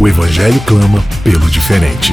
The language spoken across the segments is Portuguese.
O Evangelho clama pelo diferente.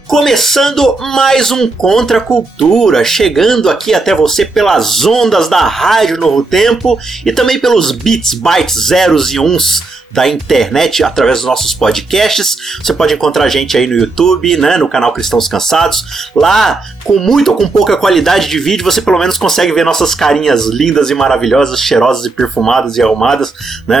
Começando mais um Contra Cultura, chegando aqui até você pelas ondas da Rádio Novo Tempo e também pelos bits, bytes, zeros e uns da internet através dos nossos podcasts. Você pode encontrar a gente aí no YouTube, né, no canal Cristãos Cansados. Lá, com muito ou com pouca qualidade de vídeo, você pelo menos consegue ver nossas carinhas lindas e maravilhosas, cheirosas e perfumadas e arrumadas, né?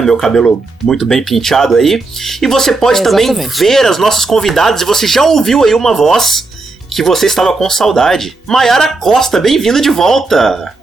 Meu cabelo muito bem penteado aí. E você pode é, também ver as nossas convidadas e você já ouviu aí uma voz que você estava com saudade. Maiara Costa, bem-vinda de volta!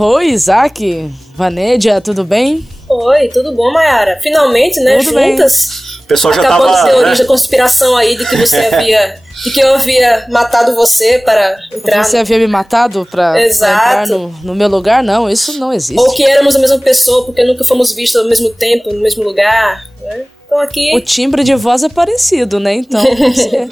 Oi, Isaac, Vanédia, tudo bem? Oi, tudo bom, Mayara? Finalmente, né, tudo juntas. Bem. O pessoal já Acabando tava, teorias né? da conspiração aí de que você havia. de que eu havia matado você para entrar. Você havia me matado para entrar no, no, meu lugar? Não, isso não existe. Ou que éramos a mesma pessoa porque nunca fomos vistos ao mesmo tempo, no mesmo lugar. Né? Então aqui. O timbre de voz é parecido, né? Então. Você...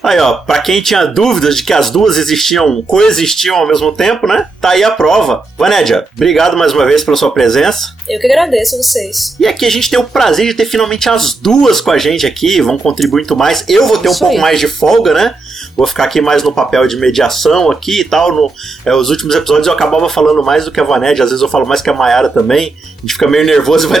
Aí, ó, pra quem tinha dúvidas de que as duas existiam, coexistiam ao mesmo tempo, né? Tá aí a prova. Vanédia, obrigado mais uma vez pela sua presença. Eu que agradeço a vocês. E aqui a gente tem o prazer de ter finalmente as duas com a gente aqui, vão contribuir muito mais. Eu vou ter Isso um pouco aí. mais de folga, né? Vou ficar aqui mais no papel de mediação aqui e tal. No, é, os últimos episódios eu acabava falando mais do que a Vanédia, às vezes eu falo mais que a Mayara também. A gente fica meio nervoso e vai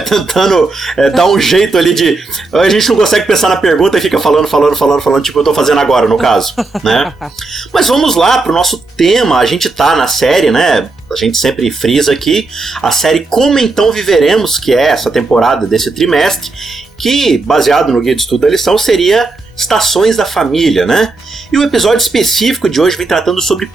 tentando é, dar um jeito ali de. A gente não consegue pensar na pergunta e fica falando, falando, falando, falando, tipo eu tô fazendo agora, no caso, né? Mas vamos lá pro nosso tema. A gente tá na série, né? A gente sempre frisa aqui a série Como Então Viveremos, que é essa temporada desse trimestre, que, baseado no guia de estudo da lição, seria estações da família, né? E o episódio específico de hoje vem tratando sobre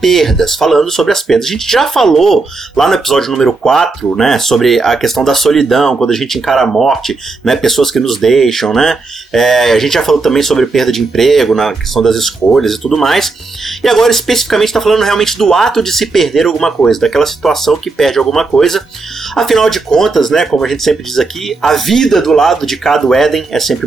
perdas, falando sobre as perdas. A gente já falou lá no episódio número 4, né, sobre a questão da solidão, quando a gente encara a morte, né, pessoas que nos deixam, né? É, a gente já falou também sobre perda de emprego, na questão das escolhas e tudo mais. E agora especificamente está falando realmente do ato de se perder alguma coisa, daquela situação que perde alguma coisa. Afinal de contas, né, como a gente sempre diz aqui, a vida do lado de cada Éden é sempre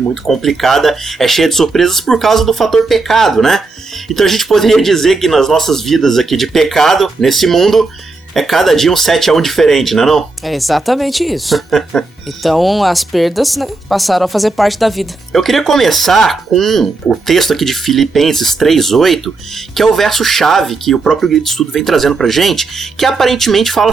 muito complicada, é cheia de surpresas presas por causa do fator pecado, né? Então a gente poderia dizer que nas nossas vidas aqui de pecado, nesse mundo, é cada dia um 7 a 1 diferente, não é não? É exatamente isso. então as perdas, né, passaram a fazer parte da vida. Eu queria começar com o texto aqui de Filipenses 3:8, que é o verso chave que o próprio guia de estudo vem trazendo pra gente, que aparentemente fala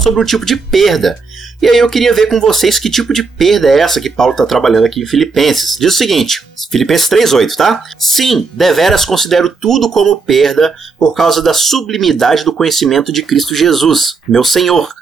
sobre o tipo de perda e aí eu queria ver com vocês que tipo de perda é essa que Paulo está trabalhando aqui em Filipenses. Diz o seguinte, Filipenses 3:8, tá? Sim, deveras considero tudo como perda por causa da sublimidade do conhecimento de Cristo Jesus, meu Senhor,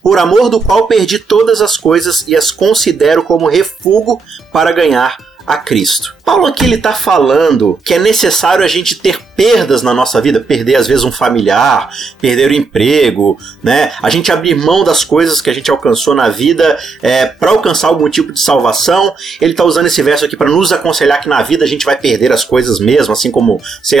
por amor do qual perdi todas as coisas e as considero como refúgio para ganhar a Cristo. Paulo aqui ele está falando que é necessário a gente ter perdas na nossa vida, perder às vezes um familiar, perder o emprego, né? A gente abrir mão das coisas que a gente alcançou na vida é, para alcançar algum tipo de salvação. Ele está usando esse verso aqui para nos aconselhar que na vida a gente vai perder as coisas mesmo, assim como, sei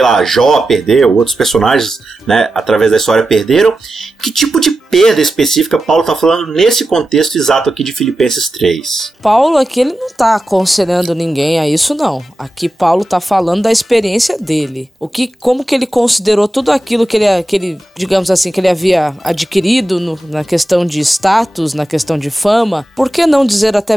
lá, Jó perdeu, outros personagens, né, através da história perderam. Que tipo de perda específica Paulo está falando nesse contexto exato aqui de Filipenses 3? Paulo aqui ele não está aconselhando ninguém a isso não. Aqui Paulo está falando da experiência dele. O que, como que ele considerou tudo aquilo que ele, que ele digamos assim, que ele havia adquirido no, na questão de status, na questão de fama. Por que não dizer até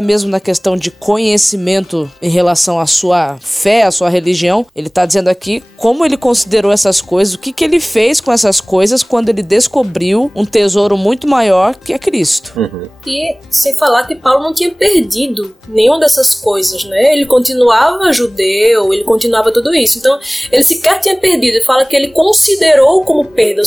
mesmo na questão de conhecimento em relação à sua fé, à sua religião? Ele está dizendo aqui como ele considerou essas coisas, o que, que ele fez com essas coisas quando ele descobriu um tesouro muito maior que é Cristo. Uhum. E sem falar que Paulo não tinha perdido nenhuma dessas coisas, né? Ele continuava judeu, ele continuava tudo isso. Então, ele sequer tinha perdido. Ele fala que ele considerou como perda, ou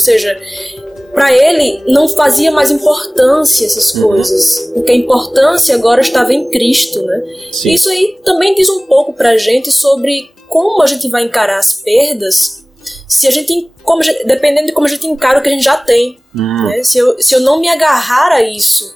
seja, para ele não fazia mais importância essas uhum. coisas, porque a importância agora estava em Cristo, né? Sim. Isso aí também diz um pouco pra gente sobre como a gente vai encarar as perdas, se a gente, como, dependendo de como a gente encara o que a gente já tem. Uhum. Né? Se, eu, se eu não me agarrar a isso,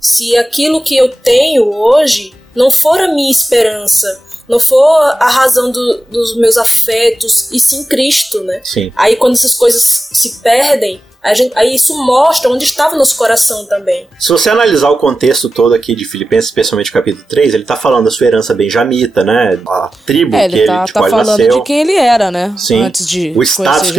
Se aquilo que eu tenho hoje não for a minha esperança, não for a razão do, dos meus afetos, e sim Cristo, né? Sim. Aí quando essas coisas se perdem, Gente, aí isso mostra onde estava o nosso coração também. Se você analisar o contexto todo aqui de Filipenses, especialmente o capítulo 3, ele está falando da sua herança benjamita, né? A tribo é, ele que tá, ele, tipo, tá falando nasceu. de quem ele era, né? Sim. Antes de o status que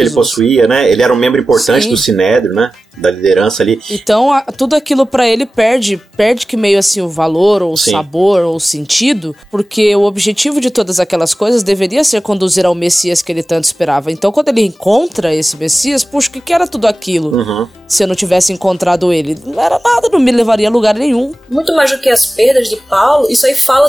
ele Jesus. possuía, né? Ele era um membro importante Sim. do Sinédrio, né? Da liderança ali. Então, a- tudo aquilo pra ele perde, perde que meio assim o valor ou o Sim. sabor ou o sentido, porque o objetivo de todas aquelas coisas deveria ser conduzir ao Messias que ele tanto esperava. Então, quando ele encontra esse Messias, puxa, o que, que era tudo aquilo? Uhum. Se eu não tivesse encontrado ele, não era nada, não me levaria a lugar nenhum. Muito mais do que as perdas de Paulo, isso aí fala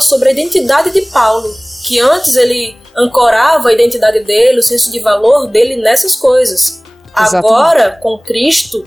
sobre a identidade de Paulo. Que antes ele ancorava a identidade dele, o senso de valor dele nessas coisas. Exatamente. Agora, com Cristo,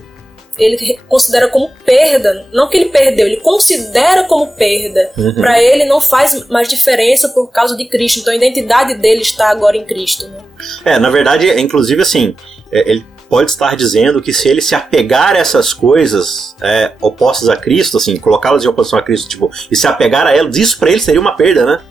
ele considera como perda. Não que ele perdeu, ele considera como perda. Pra ele não faz mais diferença por causa de Cristo. Então a identidade dele está agora em Cristo. Né? É, na verdade, inclusive assim, é, ele pode estar dizendo que se ele se apegar a essas coisas é, opostas a Cristo, assim, colocá-las em oposição a Cristo, tipo, e se apegar a elas, isso pra ele seria uma perda, né?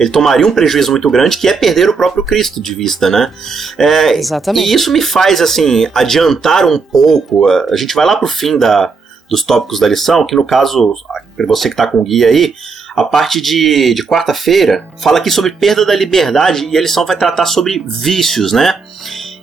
Ele tomaria um prejuízo muito grande que é perder o próprio Cristo de vista, né? É, Exatamente. E isso me faz, assim, adiantar um pouco. A a gente vai lá pro fim da, dos tópicos da lição, que no caso, para você que tá com o guia aí, a parte de, de quarta-feira fala aqui sobre perda da liberdade e a lição vai tratar sobre vícios, né?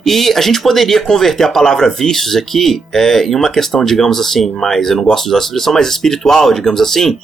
E a gente poderia converter a palavra vícios aqui é, em uma questão, digamos assim, mais, eu não gosto de usar essa expressão, mais espiritual, digamos assim,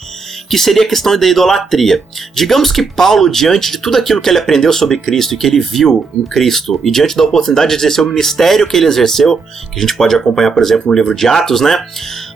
que seria a questão da idolatria. Digamos que Paulo, diante de tudo aquilo que ele aprendeu sobre Cristo e que ele viu em Cristo, e diante da oportunidade de exercer o ministério que ele exerceu, que a gente pode acompanhar, por exemplo, no livro de Atos, né?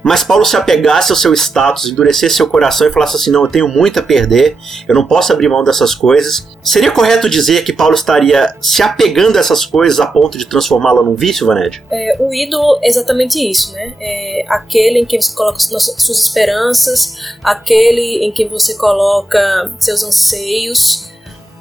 Mas Paulo se apegasse ao seu status, endurecesse seu coração e falasse assim: não, eu tenho muito a perder, eu não posso abrir mão dessas coisas. Seria correto dizer que Paulo estaria se apegando a essas coisas a ponto de transformá-la num vício, Vaned? É, o ídolo é exatamente isso, né? É aquele em quem você coloca suas suas esperanças, aquele em quem você coloca seus anseios,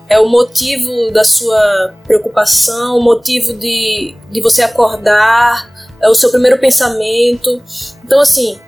é o motivo da sua preocupação, o motivo de, de você acordar, é o seu primeiro pensamento. Então, assim,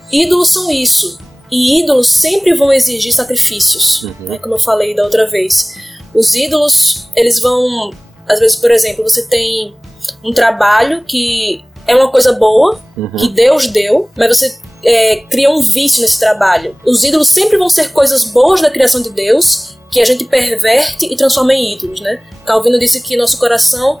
ídolos são isso. E ídolos sempre vão exigir sacrifícios, Uhum. né? Como eu falei da outra vez. Os ídolos, eles vão. Às vezes, por exemplo, você tem um trabalho que é uma coisa boa, Uhum. que Deus deu, mas você é, cria um vício nesse trabalho. Os ídolos sempre vão ser coisas boas da criação de Deus que a gente perverte e transforma em ídolos, né? Calvino disse que nosso coração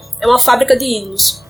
é uma fábrica de ídolos.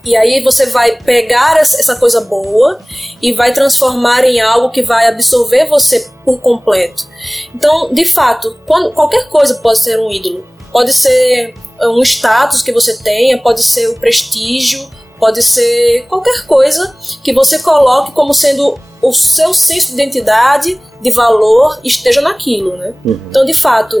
E aí você vai pegar essa coisa boa e vai transformar em algo que vai absorver você por completo. Então, de fato, quando, qualquer coisa pode ser um ídolo. Pode ser um status que você tenha, pode ser o prestígio, pode ser qualquer coisa que você coloque como sendo o seu senso de identidade, de valor, esteja naquilo, né? Uhum. Então, de fato,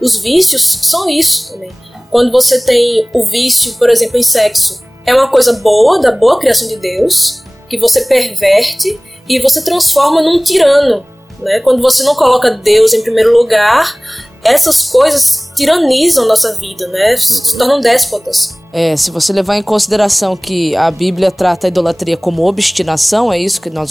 os vícios são isso também. Quando você tem o vício, por exemplo, em sexo, é uma coisa boa, da boa criação de Deus, que você perverte e você transforma num tirano. Né? Quando você não coloca Deus em primeiro lugar, essas coisas tiranizam nossa vida, né? se tornam déspotas. É, se você levar em consideração que a Bíblia trata a idolatria como obstinação, é isso que nós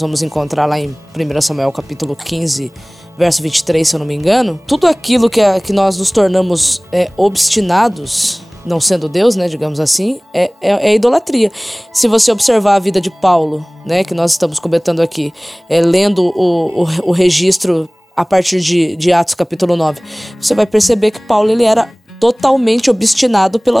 vamos encontrar lá em 1 Samuel capítulo 15, verso 23, se eu não me engano. Tudo aquilo que, é- que nós nos tornamos é, obstinados, não sendo Deus, né, digamos assim, é, é, é idolatria. Se você observar a vida de Paulo, né, que nós estamos comentando aqui, é, lendo o, o, o registro a partir de, de Atos capítulo 9, você vai perceber que Paulo ele era totalmente obstinado pela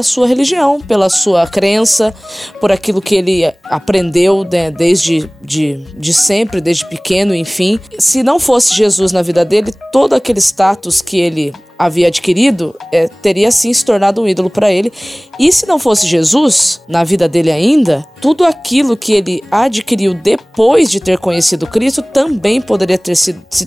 sua religião, pela sua crença, por aquilo que ele aprendeu né, desde de, de sempre, desde pequeno, enfim. Se não fosse Jesus na vida dele, todo aquele status que ele havia adquirido é, teria sim se tornado um ídolo para ele. E se não fosse Jesus na vida dele ainda, tudo aquilo que ele adquiriu depois de ter conhecido Cristo também poderia ter se, se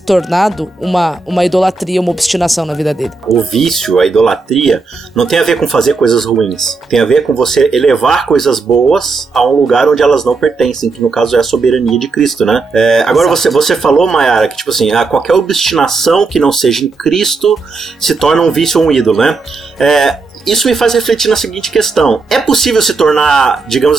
tornado uma, uma idolatria, uma obstinação na vida dele. O vício, a idolatria, não tem a ver com fazer coisas ruins. Tem a ver com você elevar coisas boas a um lugar onde elas não pertencem, que no caso é a soberania de Cristo, né? É, agora você, você falou, Mayara, que tipo assim, a qualquer obstinação que não seja em Cristo se torna um vício ou um ídolo, né? É, isso me faz refletir na seguinte questão: é possível se tornar, digamos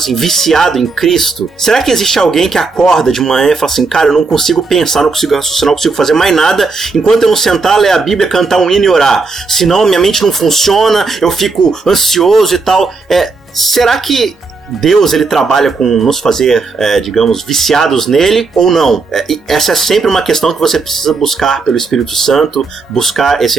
assim, viciado em Cristo? Será que existe alguém que acorda de manhã e fala assim, cara, eu não consigo pensar, não consigo raciocinar, não consigo fazer mais nada enquanto eu não sentar, ler a Bíblia, cantar um hino e orar? Senão minha mente não funciona, eu fico ansioso e tal. É, será que Deus ele trabalha com nos fazer, é, digamos, viciados nele ou não? É, essa é sempre uma questão que você precisa buscar pelo Espírito Santo, buscar esse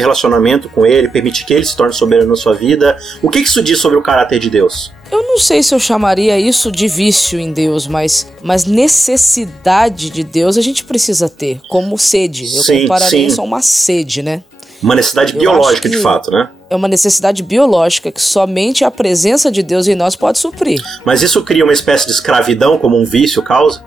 relacionamento com ele, permitir que ele se torne soberano na sua vida. O que isso diz sobre o caráter de Deus? Eu não sei se eu chamaria isso de vício em Deus, mas, mas necessidade de Deus a gente precisa ter, como sede. Eu sim, compararia sim. isso a uma sede, né? Uma necessidade eu biológica, de fato, né? É uma necessidade biológica que somente a presença de Deus em nós pode suprir. Mas isso cria uma espécie de escravidão como um vício causa?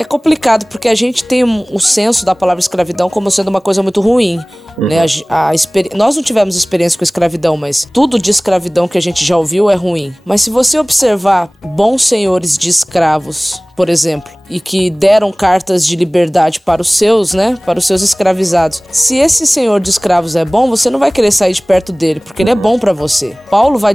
É complicado, porque a gente tem um, o senso da palavra escravidão como sendo uma coisa muito ruim. Uhum. Né? A, a Nós não tivemos experiência com escravidão, mas tudo de escravidão que a gente já ouviu é ruim. Mas se você observar bons senhores de escravos, por exemplo, e que deram cartas de liberdade para os seus, né, para os seus escravizados. Se esse senhor de escravos é bom, você não vai querer sair de perto dele, porque ele é bom para você. Paulo vai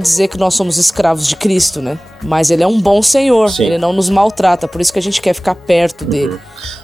dizer que nós somos escravos de Cristo, né? Mas ele é um bom senhor, Sim. ele não nos maltrata, por isso que a gente quer ficar perto dele. Uhum.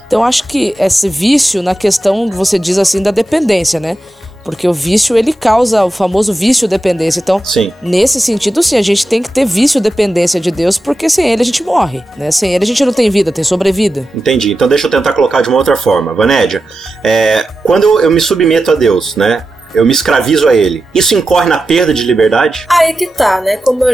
Então acho que esse vício na questão, você diz assim, da dependência, né? Porque o vício, ele causa o famoso vício-dependência. Então, sim. nesse sentido, sim, a gente tem que ter vício-dependência de Deus, porque sem ele a gente morre, né? Sem ele a gente não tem vida, tem sobrevida. Entendi. Então deixa eu tentar colocar de uma outra forma. Vanédia, é, quando eu, eu me submeto a Deus, né? Eu me escravizo a ele. Isso incorre na perda de liberdade? Aí que tá, né? Como a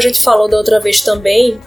gente falou da outra vez também,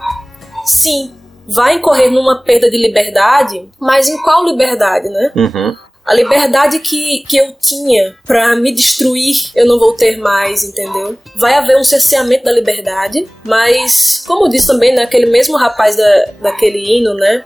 sim, vai incorrer numa perda de liberdade, mas em qual liberdade, né? Uhum. A liberdade que, que eu tinha para me destruir, eu não vou ter mais, entendeu? Vai haver um cerceamento da liberdade, mas, como disse também naquele né, mesmo rapaz da, daquele hino, né?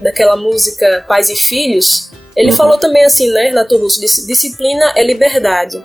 Daquela música Pais e Filhos, ele uhum. falou também assim, né, Renato Russo, disciplina é liberdade.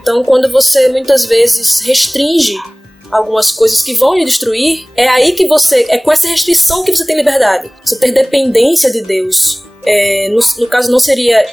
Então, quando você muitas vezes restringe algumas coisas que vão lhe destruir, é aí que você, é com essa restrição que você tem liberdade. Você ter dependência de Deus. É, no, no caso, não seria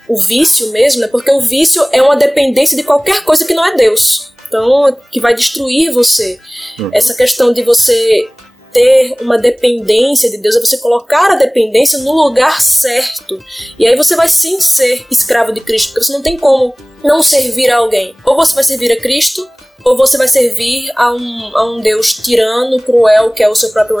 o vício mesmo, né? Porque o vício é uma dependência de qualquer coisa que não é Deus. Então, que vai destruir você. Uhum. Essa questão de você ter uma dependência de Deus é você colocar a dependência no lugar certo. E aí você vai sim ser escravo de Cristo, porque você não tem como não servir a alguém. Ou você vai servir a Cristo, ou você vai servir a um, a um Deus tirano, cruel, que é o seu próprio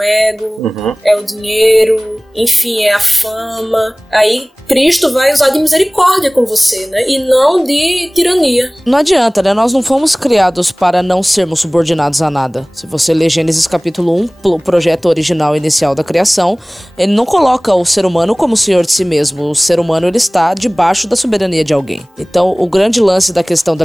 ego, uhum. é o dinheiro, enfim, é a fama. Aí Cristo vai usar de misericórdia com você, né? E não de tirania. Não adianta, né? Nós não fomos criados para não sermos subordinados a nada. Se você ler Gênesis capítulo 1, o projeto original inicial da criação, ele não coloca o ser humano como senhor de si mesmo. O ser humano ele está debaixo da soberania de alguém. Então, o grande lance da questão da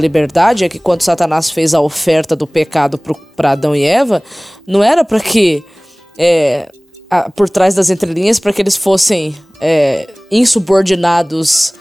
liberdade é que quando Satanás fez a oferta do pecado para Adão e Eva, não era para que. É, a, por trás das entrelinhas, para que eles fossem é, insubordinados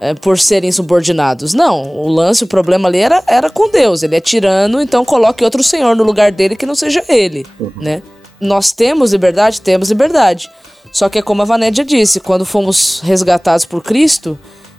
é, por serem insubordinados. Não, o lance, o problema ali era, era com Deus. Ele é tirano, então coloque outro senhor no lugar dele que não seja ele, uhum. né? Nós temos liberdade? Temos liberdade. Só que é como a Vanédia disse, quando fomos resgatados por Cristo,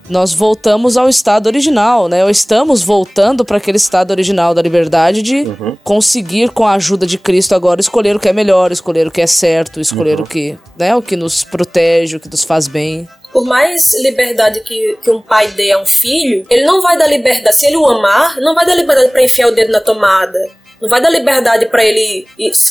nós voltamos ao estado original, né? Ou estamos voltando para aquele estado original da liberdade de uhum. conseguir, com a ajuda de Cristo, agora escolher o que é melhor, escolher o que é certo, escolher uhum. o que, né? O que nos protege, o que nos faz bem por mais liberdade que, que um pai dê a um filho, ele não vai dar liberdade. Se ele o amar, não vai dar liberdade para enfiar o dedo na tomada. Não vai dar liberdade para ele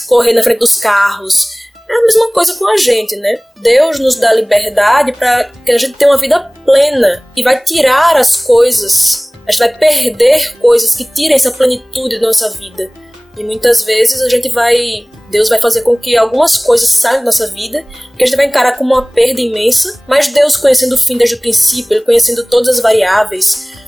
correr na frente dos carros é a mesma coisa com a gente, né? Deus nos dá liberdade para que a gente tenha uma vida plena e vai tirar as coisas, a gente vai perder coisas que tirem essa plenitude da nossa vida. E muitas vezes a gente vai, Deus vai fazer com que algumas coisas saiam da nossa vida, que a gente vai encarar como uma perda imensa, mas Deus conhecendo o fim desde o princípio, ele conhecendo todas as variáveis,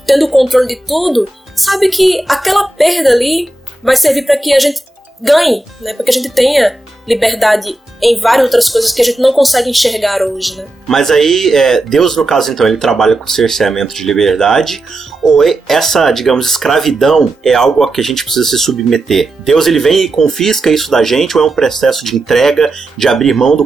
tendo o controle de tudo, sabe que aquela perda ali vai servir para que a gente ganhe, né? Para que a gente tenha liberdade em várias outras coisas que a gente não consegue enxergar hoje, né? Mas aí, é, Deus, no caso, então, ele trabalha com cerceamento de liberdade, ou essa, digamos, escravidão é algo a que a gente precisa se submeter? Deus, ele vem e confisca isso da gente, ou é um processo de entrega, de abrir mão do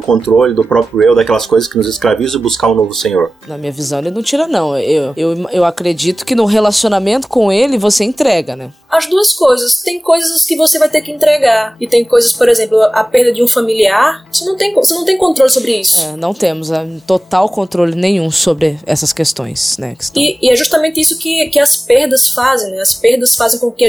controle, do próprio eu, daquelas coisas que nos escravizam e buscar um novo Senhor? Na minha visão, ele não tira, não. Eu, eu, eu acredito que no relacionamento com ele, você entrega, né? As duas coisas. Tem coisas que você vai ter que entregar. E tem coisas, por exemplo, a perda de um familiar, você não tem, você não tem controle sobre isso. É, não temos é, total controle nenhum sobre essas questões, né? Que e, e, é justamente isso que, que as perdas fazem, né? As perdas fazem com que a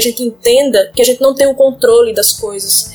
gente entenda que a gente não tem o controle das coisas.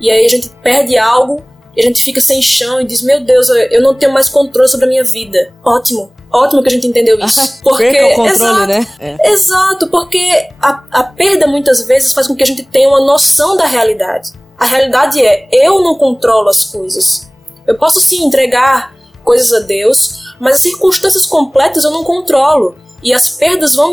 E aí a gente perde algo e a gente fica sem chão e diz: Meu Deus, eu não tenho mais controle sobre a minha vida. Ótimo. Ótimo que a gente entendeu isso. Porque, Perca o controle, exato, né? É. Exato, porque a, a perda muitas vezes faz com que a gente tenha uma noção da realidade. A realidade é, eu não controlo as coisas. Eu posso sim entregar coisas a Deus, mas as circunstâncias completas eu não controlo. E as perdas vão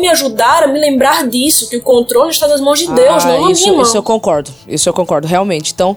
me ajudar a me lembrar disso, que o controle está nas mãos de Deus, ah, não na isso, minha mão. Isso eu concordo, isso eu concordo, realmente. Então,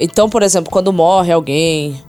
então, por exemplo, quando morre alguém,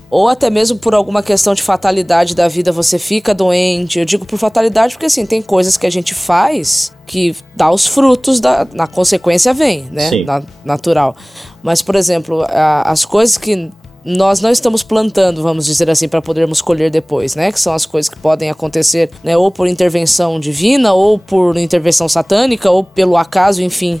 ou até mesmo por alguma questão de fatalidade da vida você fica doente. Eu digo por fatalidade porque assim, tem coisas que a gente faz que dá os frutos da na consequência vem, né? Na, natural. Mas por exemplo, a, as coisas que nós não estamos plantando, vamos dizer assim, para podermos colher depois, né? Que são as coisas que podem acontecer, né? Ou por intervenção divina, ou por intervenção satânica, ou pelo acaso, enfim.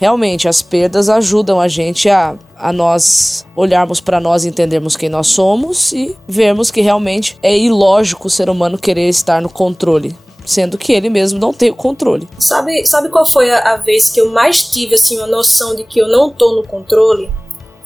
Realmente, as perdas ajudam a gente a, a nós olharmos para nós, entendermos quem nós somos e vermos que realmente é ilógico o ser humano querer estar no controle sendo que ele mesmo não tem o controle. Sabe, sabe qual foi a, a, vez que eu mais tive assim uma noção de que eu não tô no controle?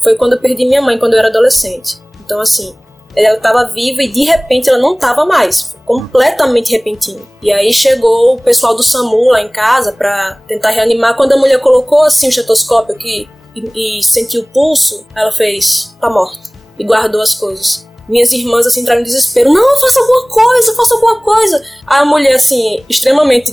Foi quando eu perdi minha mãe quando eu era adolescente. Então, assim, ela estava viva e de repente ela não estava mais, completamente repentino. E aí chegou o pessoal do SAMU lá em casa para tentar reanimar. Quando a mulher colocou assim o estetoscópio aqui e, e sentiu o pulso, ela fez, tá morta. E guardou as coisas. Minhas irmãs assim entraram em desespero. Não, faça alguma coisa, faça alguma coisa. A mulher assim, extremamente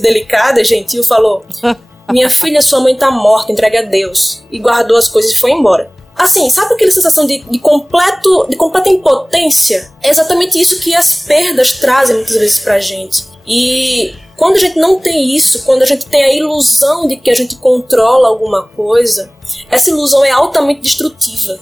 delicada, gentil, falou: "Minha filha, sua mãe tá morta, entregue a Deus." E guardou as coisas e foi embora assim, sabe aquela sensação de, de, completo, de completa impotência? É exatamente isso que as perdas trazem muitas vezes pra gente. E quando a gente não tem isso, quando a gente tem a ilusão de que a gente controla alguma coisa, essa ilusão é altamente destrutiva,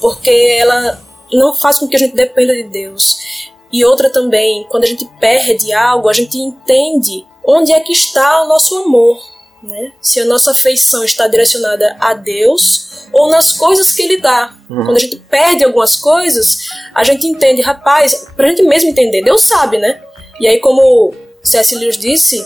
porque ela não faz com que a gente dependa de Deus. E outra também, quando a gente perde algo, a gente entende onde é que está o nosso amor, né? Se a nossa afeição está direcionada a Deus ou nas coisas que Ele dá. Uhum. Quando a gente perde algumas coisas, a gente entende, rapaz, pra gente mesmo entender, Deus sabe, né? E aí, como C.S. Lewis disse,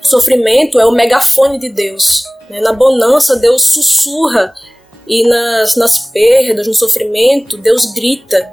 sofrimento é o megafone de Deus. Né? Na bonança, Deus sussurra, e nas, nas perdas, no sofrimento, Deus grita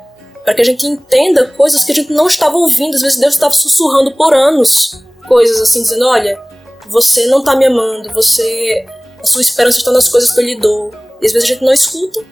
para que a gente entenda coisas que a gente não estava ouvindo. Às vezes, Deus estava sussurrando por anos coisas assim, dizendo: olha você não tá me amando, você a sua esperança está nas coisas que eu lhe dou. E às vezes a gente não escuta.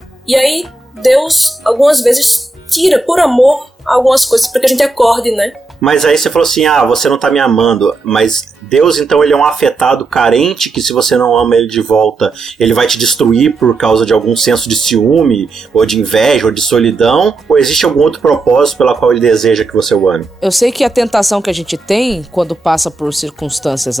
E aí Deus algumas vezes tira por amor algumas coisas para que a gente acorde, né? Mas aí você falou assim: ah, você não tá me amando. Mas Deus, então, ele é um afetado carente que, se você não ama ele de volta, ele vai te destruir por causa de algum senso de ciúme, ou de inveja, ou de solidão? Ou existe algum outro propósito pela qual ele deseja que você o ame? Eu sei que a tentação que a gente tem quando passa por circunstâncias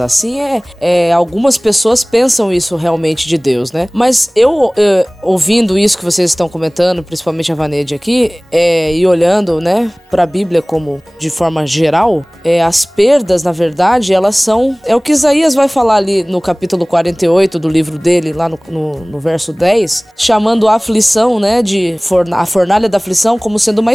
assim é, é algumas pessoas pensam isso realmente de Deus, né? Mas eu, eu ouvindo isso que vocês estão comentando, principalmente a Vanede aqui, é, e olhando, né, para a Bíblia como de forma geral, é, as perdas, na verdade, elas são. É o que Isaías vai falar ali no capítulo 48 do livro dele, lá no, no, no verso 10, chamando a aflição, né, de forna, a fornalha da aflição como sendo uma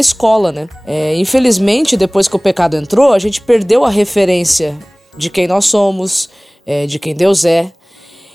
escola, né? É, infelizmente, depois que o pecado entrou, a gente perdeu a referência de quem nós somos, é, de quem Deus é.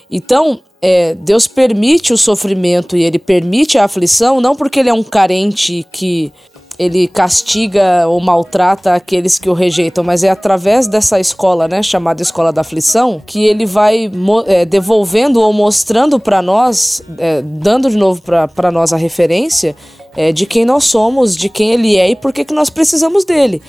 Então, é, Deus permite o sofrimento e ele permite a aflição, não porque ele é um carente que ele castiga ou maltrata aqueles que o rejeitam, mas é através dessa escola, né, chamada escola da aflição, que ele vai é, devolvendo ou mostrando para nós, é, dando de novo para nós a referência é, de quem nós somos, de quem ele é e por que, que nós precisamos dele.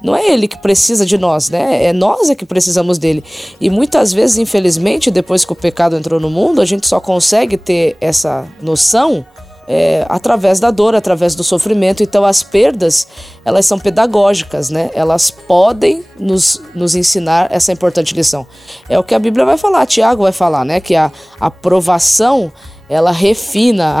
Não é ele que precisa de nós, né? É nós é que precisamos dele. E muitas vezes, infelizmente, depois que o pecado entrou no mundo, a gente só consegue ter essa noção é, através da dor, através do sofrimento. Então, as perdas, elas são pedagógicas, né? Elas podem nos, nos ensinar essa importante lição. É o que a Bíblia vai falar, Tiago vai falar, né? Que a aprovação, ela refina,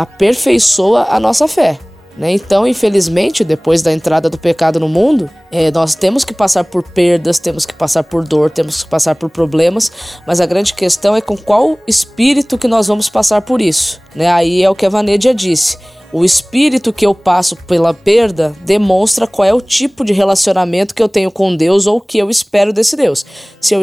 aperfeiçoa a nossa fé. Né? Então, infelizmente, depois da entrada do pecado no mundo, é, nós temos que passar por perdas, temos que passar por dor, temos que passar por problemas, mas a grande questão é com qual espírito que nós vamos passar por isso. Né? Aí é o que a Vanedia disse. O espírito que eu passo pela perda demonstra qual é o tipo de relacionamento que eu tenho com Deus ou que eu espero desse Deus. Se eu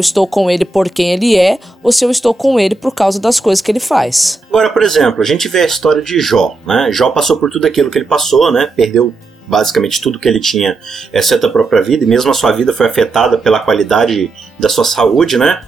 estou com ele por quem ele é ou se eu estou com ele por causa das coisas que ele faz. Agora, por exemplo, a gente vê a história de Jó, né? Jó passou por tudo aquilo que ele passou, né? Perdeu basicamente tudo que ele tinha, exceto a própria vida, e mesmo a sua vida foi afetada pela qualidade da sua saúde, né?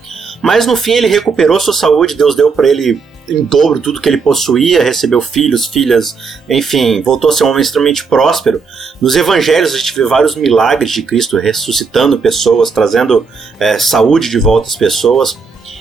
Mas no fim ele recuperou sua saúde, Deus deu para ele em dobro tudo que ele possuía, recebeu filhos, filhas, enfim, voltou a ser um homem extremamente próspero. Nos evangelhos a gente vê vários milagres de Cristo ressuscitando pessoas, trazendo é, saúde de volta às pessoas.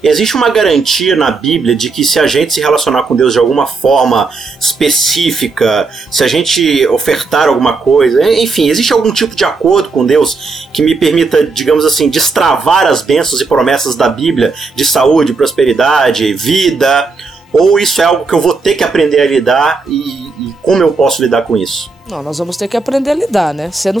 Existe uma garantia na Bíblia de que se a gente se relacionar com Deus de alguma forma específica, se a gente ofertar alguma coisa, enfim, existe algum tipo de acordo com Deus que me permita, digamos assim, destravar as bênçãos e promessas da Bíblia de saúde, prosperidade, vida? Ou isso é algo que eu vou ter que aprender a lidar e, e como eu posso lidar com isso? Não, nós vamos ter que aprender a lidar, né? Você não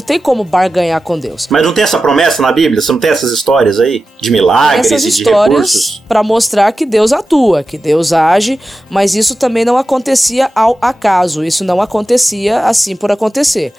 tem como barganhar com Deus. Mas não tem essa promessa na Bíblia? Você não tem essas histórias aí de milagres essas e de histórias recursos? para mostrar que Deus atua, que Deus age, mas isso também não acontecia ao acaso. Isso não acontecia assim por acontecer.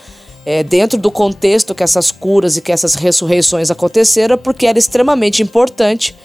É, dentro do contexto que essas curas e que essas ressurreições aconteceram, porque era extremamente importante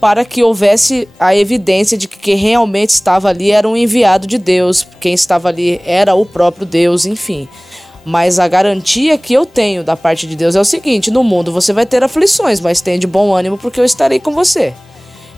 para que houvesse a evidência de que quem realmente estava ali era um enviado de Deus, quem estava ali era o próprio Deus, enfim. Mas a garantia que eu tenho da parte de Deus é o seguinte: no mundo você vai ter aflições, mas tenha de bom ânimo, porque eu estarei com você.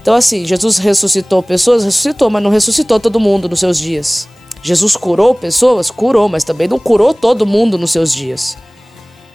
Então, assim, Jesus ressuscitou pessoas, ressuscitou, mas não ressuscitou todo mundo nos seus dias. Jesus curou pessoas? Curou, mas também não curou todo mundo nos seus dias.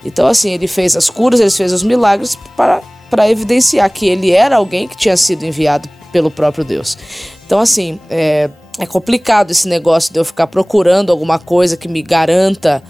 Então, assim, ele fez as curas, ele fez os milagres para para evidenciar que ele era alguém que tinha sido enviado pelo próprio Deus. Então, assim, é, é complicado esse negócio de eu ficar procurando alguma coisa que me garanta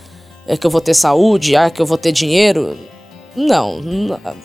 é, que eu vou ter saúde, ah, que eu vou ter dinheiro. Não,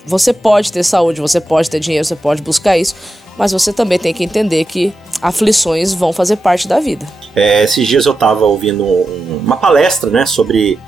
você pode ter saúde, você pode ter dinheiro, você pode buscar isso, mas você também tem que entender que aflições vão fazer parte da vida. É, esses dias eu estava ouvindo uma palestra, né, sobre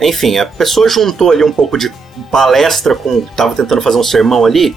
enfim, a pessoa juntou ali um pouco de palestra com. Tava tentando fazer um sermão ali.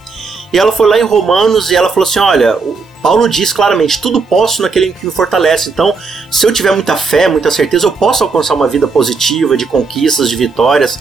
E ela foi lá em Romanos e ela falou assim: olha, Paulo diz claramente: tudo posso naquele que me fortalece. Então, se eu tiver muita fé, muita certeza, eu posso alcançar uma vida positiva, de conquistas, de vitórias.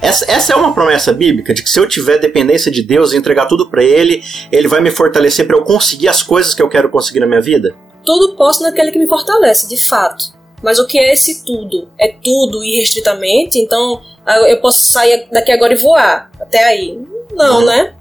Essa, essa é uma promessa bíblica de que se eu tiver dependência de Deus e entregar tudo para Ele, Ele vai me fortalecer para eu conseguir as coisas que eu quero conseguir na minha vida? Tudo posso naquele que me fortalece, de fato. Mas o que é esse tudo? É tudo irrestritamente? Então ah, eu posso sair daqui agora e voar até aí? Não, uhum. né?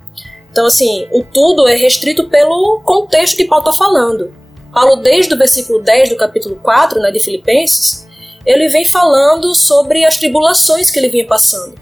Então, assim, o tudo é restrito pelo contexto que Paulo está falando. Paulo, desde o versículo 10 do capítulo 4, né, de Filipenses, ele vem falando sobre as tribulações que ele vinha passando.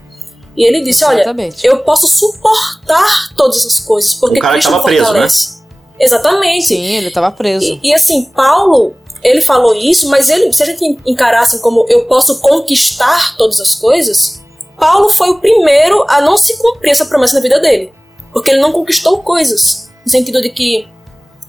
E ele disse: Exatamente. Olha, eu posso suportar todas essas coisas, porque o cara Cristo fortalece. Preso, né? Exatamente. Sim, ele estava preso. E, e, assim, Paulo, ele falou isso, mas ele, se a gente encarasse como eu posso conquistar todas as coisas, Paulo foi o primeiro a não se cumprir essa promessa na vida dele. Porque ele não conquistou coisas. No sentido de que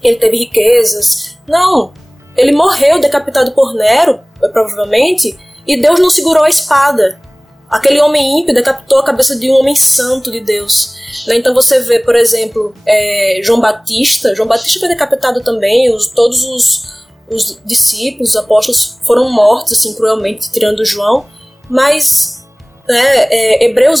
ele teve riquezas. Não. Ele morreu decapitado por Nero, provavelmente, e Deus não segurou a espada. Aquele homem ímpio decapitou a cabeça de um homem santo de Deus. Né? Então você vê, por exemplo, é, João Batista. João Batista foi decapitado também. Os, todos os os discípulos, os apóstolos foram mortos assim cruelmente, tirando João, mas né, é, Hebreus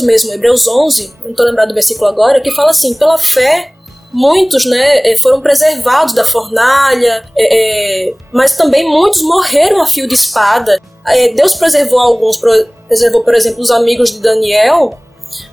mesmo, Hebreus 11, não estou lembrado do versículo agora, que fala assim, pela fé muitos né, é, foram preservados da fornalha, é, é, mas também muitos morreram a fio de espada. É, Deus preservou alguns, preservou, por exemplo, os amigos de Daniel,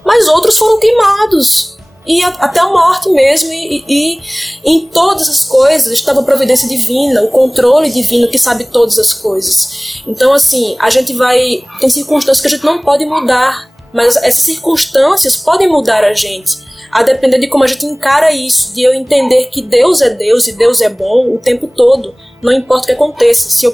mas outros foram queimados e a, até a morte mesmo, e, e, em todas as coisas estava a providência divina, o controle divino que sabe todas as coisas. Então, assim, a gente vai. Tem circunstâncias que a gente não pode mudar, mas essas circunstâncias podem mudar a gente. A depender de como a gente encara isso, de eu entender que Deus é Deus e Deus é bom o tempo todo não importa o que aconteça, se eu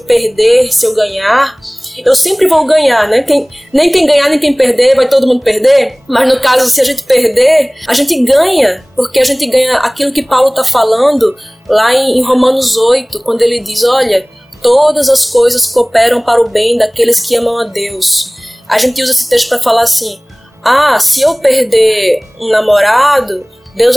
perder, se eu ganhar, eu sempre vou ganhar, né? Quem, nem quem ganhar, nem quem perder, vai todo mundo perder. Mas no caso, se a gente perder, a gente ganha, porque a gente ganha aquilo que Paulo está falando lá em, em Romanos 8, quando ele diz: Olha, todas as coisas cooperam para o bem daqueles que amam a Deus. A gente usa esse texto para falar assim: Ah, se eu perder um namorado, Deus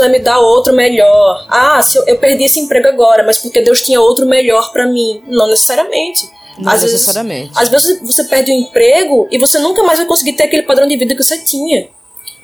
vai me dar outro melhor. Ah, se eu, eu perdi esse emprego agora, mas porque Deus tinha outro melhor para mim. Não necessariamente. Não às necessariamente. Vezes, às vezes você perde o um emprego e você nunca mais vai conseguir ter aquele padrão de vida que você tinha.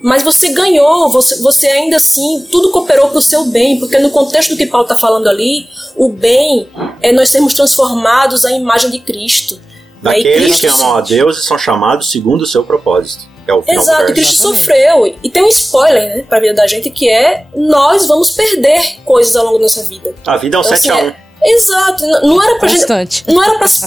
Mas você ganhou, você, você ainda assim, tudo cooperou para o seu bem, porque no contexto do que Paulo está falando ali, o bem é nós sermos transformados à imagem de Cristo. Daqueles que amam a Deus e são chamados segundo o seu propósito. É o Exato, Cristo sofreu. E tem um spoiler, né, pra vida da gente, que é nós vamos perder coisas ao longo da nossa vida. A vida é um então, 7 assim, a 1. É, Exato. Não era pra Constante. gente. Não era para as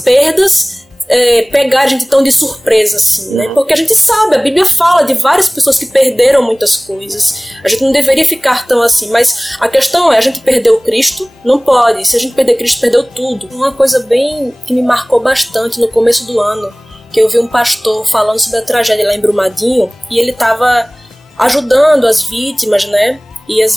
perdas é, pegar a gente tão de surpresa assim, né? Uhum. Porque a gente sabe, a Bíblia fala de várias pessoas que perderam muitas coisas. A gente não deveria ficar tão assim, mas a questão é, a gente perdeu Cristo? Não pode. Se a gente perder Cristo, perdeu tudo. Uma coisa bem que me marcou bastante no começo do ano, que eu vi um pastor falando sobre a tragédia lá em Brumadinho, e ele estava ajudando as vítimas, né? E as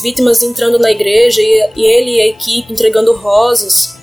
vítimas entrando na igreja e, e ele e a equipe entregando rosas.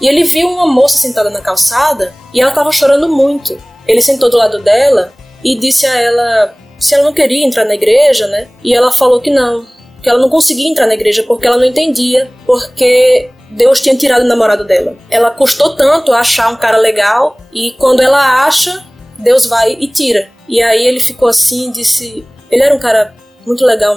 E ele viu uma moça sentada na calçada e ela estava chorando muito. Ele sentou do lado dela e disse a ela se ela não queria entrar na igreja, né? E ela falou que não, que ela não conseguia entrar na igreja porque ela não entendia, porque Deus tinha tirado o namorado dela. Ela custou tanto achar um cara legal e quando ela acha, Deus vai e tira. E aí ele ficou assim, disse, ele era um cara muito legal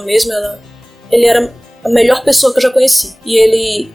mesmo, ela ele era a melhor pessoa que eu já conheci. E ele.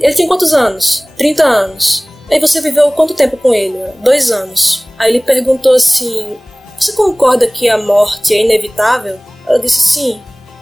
Ele tem quantos anos? 30 anos. Aí você viveu quanto tempo com ele? Dois anos. Aí ele perguntou assim: Você concorda que a morte é inevitável? Ela disse: Sim,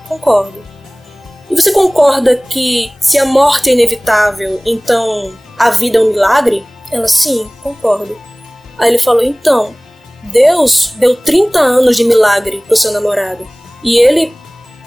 concordo. E você concorda que se a morte é inevitável, então a vida é um milagre? Ela: Sim, concordo. Aí ele falou: Então, Deus deu 30 anos de milagre pro seu namorado. E ele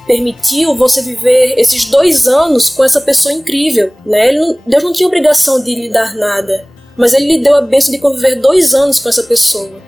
permitiu você viver esses dois anos com essa pessoa incrível, né? Não, Deus não tinha obrigação de lhe dar nada, mas ele lhe deu a bênção de conviver dois anos com essa pessoa,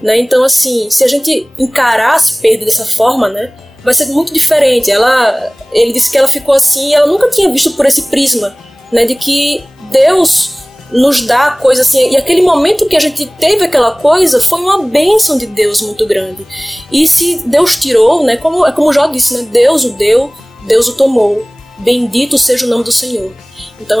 né? Então, assim, se a gente encarar as perdas dessa forma, né? Vai ser muito diferente. Ela, ele disse que ela ficou assim ela nunca tinha visto por esse prisma, né? De que Deus nos dá coisa assim. E aquele momento que a gente teve aquela coisa foi uma bênção de Deus muito grande. E se Deus tirou, né? Como, é como Jó disse, né? Deus o deu, Deus o tomou. Bendito seja o nome do Senhor. Então,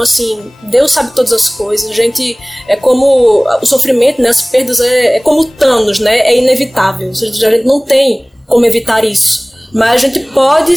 assim, Deus sabe todas as coisas. A gente é como o sofrimento, né? As perdas é, é como Thanos, né? É inevitável. A gente não tem como evitar isso. Mas a gente pode,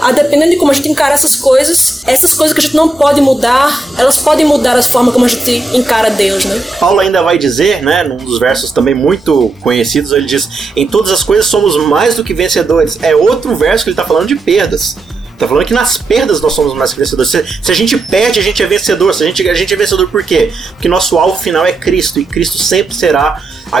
a dependendo de como a gente encara essas coisas, essas coisas que a gente não pode mudar, elas podem mudar a forma como a gente encara Deus, né? Paulo ainda vai dizer, né, num dos versos também muito conhecidos, ele diz: Em todas as coisas somos mais do que vencedores. É outro verso que ele está falando de perdas. Tá falando que nas perdas nós somos mais vencedores. Se, se, a gente perde, a gente é vencedor. Se a gente, a gente é vencedor por quê? Porque nosso alvo final é Cristo. E Cristo sempre será a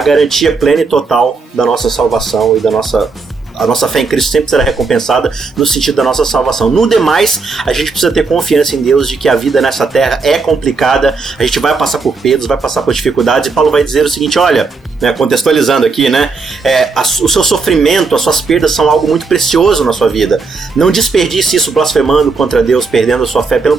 garantia plena e total da nossa salvação e da nossa a nossa fé em Cristo sempre será recompensada no sentido da nossa salvação. No demais, a gente precisa ter confiança em Deus de que a vida nessa terra é complicada, a gente vai passar por perdas, vai passar por dificuldades, e Paulo vai dizer o seguinte: olha, né, contextualizando aqui, né? É, a, o seu sofrimento, as suas perdas são algo muito precioso na sua vida. Não desperdice isso blasfemando contra Deus, perdendo a sua fé. Pelo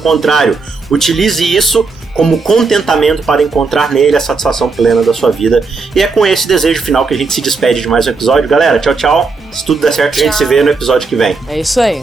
contrário, utilize isso como contentamento para encontrar nele a satisfação plena da sua vida. E é com esse desejo final que a gente se despede de mais um episódio. Galera, tchau, tchau. Se tudo der certo, tchau. a gente se vê no episódio que vem. É isso aí.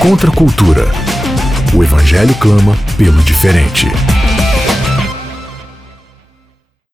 Contra a cultura. O evangelho clama pelo diferente.